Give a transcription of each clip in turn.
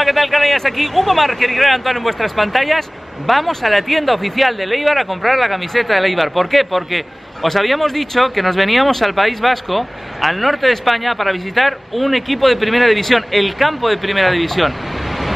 Hola, ¿qué tal canallas? Aquí Hugo Marquer y Gran Antonio en vuestras pantallas. Vamos a la tienda oficial de Leibar a comprar la camiseta de Leibar. ¿Por qué? Porque os habíamos dicho que nos veníamos al País Vasco, al norte de España, para visitar un equipo de Primera División, el campo de Primera División.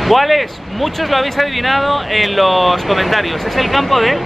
¿Cuál es? Muchos lo habéis adivinado en los comentarios. Es el campo de...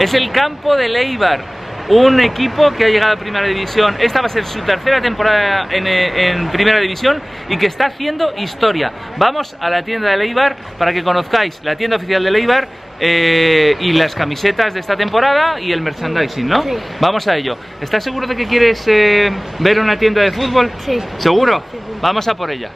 Es el campo de Leibar un equipo que ha llegado a Primera División. Esta va a ser su tercera temporada en, Primera División y que está haciendo historia. Vamos a la tienda de Leibar para que conozcáis la tienda oficial de Leibar eh, y las camisetas de esta temporada y el merchandising, ¿no? Sí. Vamos a ello. ¿Estás seguro de que quieres eh, ver una tienda de fútbol? Sí. ¿Seguro? Sí, sí. Vamos a por ella.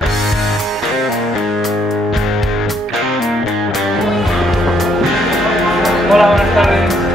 Hola, buenas tardes.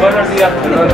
Buenos días, perdón.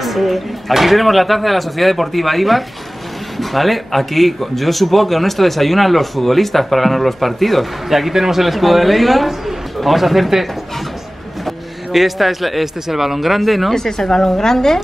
Sí. Aquí tenemos la taza de la Sociedad Deportiva Ibar. ¿Vale? Aquí yo supongo que con esto desayunan los futbolistas para ganar los partidos. Y aquí tenemos el escudo de Leibar. Vamos a hacerte. Esta es la- este es el balón grande, ¿no? Ese es el balón grande.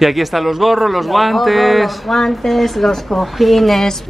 Y aquí están los gorros, los Los guantes. gorros, Los guantes, los cojines.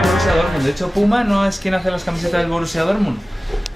Borussia Dortmund. De hecho, Puma no es quien hace las camisetas del Borussia Dortmund.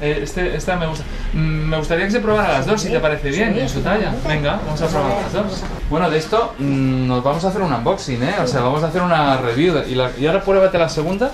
Eh, este, esta me gusta. Mm, Me gustaría que se probara las dos, si te parece bien, en su talla. Venga, vamos a probar las dos. Bueno, de esto mm, nos vamos a hacer un unboxing, ¿eh? O sea, vamos a hacer una review. Y, la- y ahora pruébate la segunda.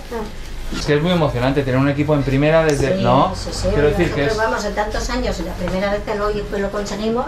Es que es muy emocionante tener un equipo en primera desde... Sí, no, sí, sí. quiero decir que es... vamos en tantos años y la primera vez que lo, que lo conseguimos,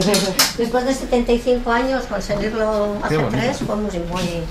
después de 75 años, conseguirlo hace tres fue muy, muy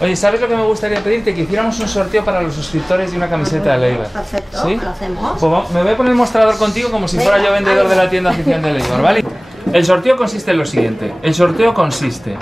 Oye, ¿sabes lo que me gustaría pedirte? Que hiciéramos un sorteo para los suscriptores de una camiseta de Leibar. perfecto. ¿Sí? Lo hacemos. Pues me voy a poner el mostrador contigo como si fuera yo vendedor de la tienda oficial de Leibar, ¿vale? El sorteo consiste en lo siguiente. El sorteo consiste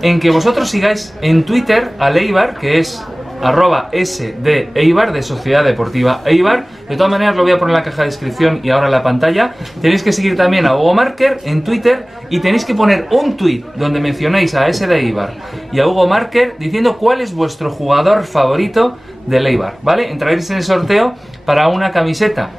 en que vosotros sigáis en Twitter a Leibar, que es arroba SD Eibar, de Sociedad Deportiva Eibar. De todas maneras lo voy a poner en la caja de descripción y ahora en la pantalla. Tenéis que seguir también a Hugo Marker en Twitter y tenéis que poner un tweet donde mencionéis a SD Eibar y a Hugo Marker diciendo cuál es vuestro jugador favorito de Eibar, ¿vale? Entraréis en el sorteo para una camiseta,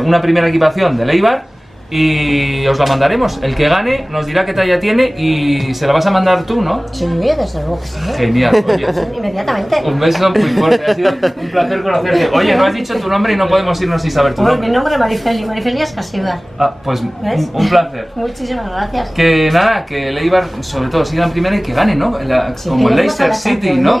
una primera equipación de Eibar y os la mandaremos. El que gane nos dirá qué talla tiene y se la vas a mandar tú, ¿no? Sí, desde luego que sí. Genial, oye. Inmediatamente. Un beso muy fuerte, ha sido un placer conocerte. Oye, no has dicho tu nombre y no podemos irnos sin saber tu Bueno, nombre. mi nombre es Marifeli, Marifeli es Casibar. Ah, pues un, un placer. Muchísimas gracias. Que nada, que el Eibar sobre todo siga en primera y que gane, ¿no? La- Sí, como que el Leicester City, ¿no?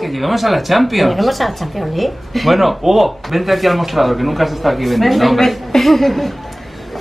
Que lleguemos a la Champions. Lleguemos a la Champions League. Bueno, Hugo, vente aquí al mostrador, que nunca has estado aquí Ven, vendiendo. ven, hombre. ven.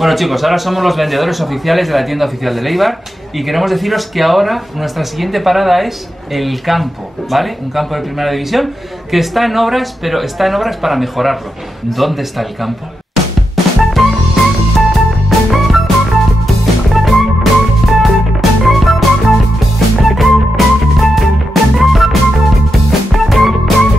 Bueno chicos, ahora somos los vendedores oficiales de la tienda oficial de Leibar y queremos deciros que ahora nuestra siguiente parada es el campo, ¿vale? Un campo de primera división que está en obras, pero está en obras para mejorarlo. ¿Dónde está el campo?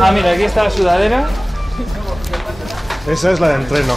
Ah, mira, aquí está la sudadera. Esa es la de entreno.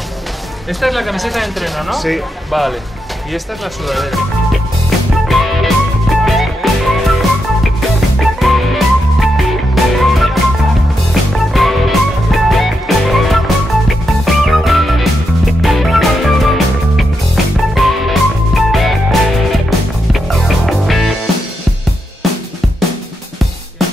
Esta es la camiseta de entreno, ¿no? Sí. Vale. Y esta es la sudadera.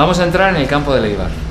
Vamos a entrar en el campo de Leibar.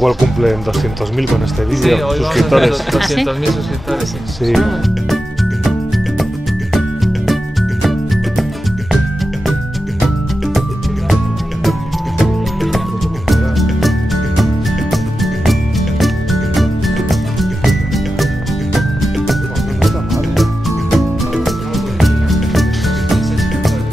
Igual cumplen 200.000 con este Sí, vídeo. hacer suscriptores. 200.000 suscriptores. sí. Sí.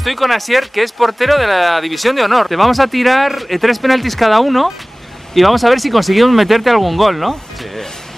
Estoy con Asier, que es portero de la División de Honor. Te vamos a tirar eh, tres penaltis cada uno y vamos a ver si conseguimos meterte algún gol, ¿no? Sí,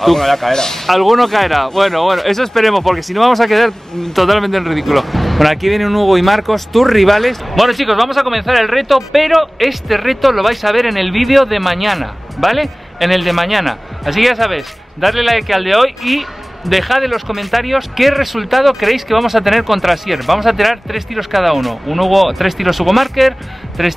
alguno ya caerá. Alguno caerá. Bueno, bueno, eso esperemos, porque si no vamos a quedar totalmente en ridículo. Bueno, aquí vienen Hugo y Marcos, tus rivales. Bueno, chicos, vamos a comenzar el reto, pero este reto lo vais a ver en el vídeo de mañana, ¿vale? En el de mañana. Así que ya sabéis, darle like al de hoy y dejad en los comentarios qué resultado creéis que vamos a tener contra Sier. Vamos a tirar tres tiros cada uno. Un Hugo, tres tiros Hugo Marker, tres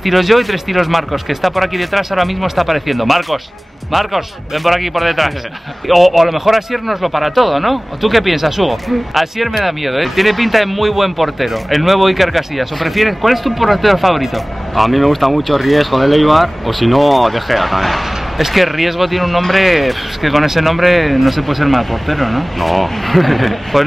tiros yo y tres tiros Marcos, que está por aquí detrás, ahora mismo está apareciendo. Marcos, Marcos, ven por aquí por detrás. O, o a lo mejor Asier nos lo para todo, ¿no? ¿O tú qué piensas, Hugo? Asier me da miedo, ¿eh? Tiene pinta de muy buen portero, el nuevo Iker Casillas. ¿O prefieres? ¿Cuál es tu portero favorito? A mí me gusta mucho Riesgo de Leibar o si no, De Gea también. Es que Riesgo tiene un nombre, es que con ese nombre no se puede ser mal portero, ¿no? No. Pues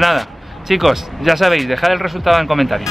nada, chicos, ya sabéis, dejad el resultado en comentarios.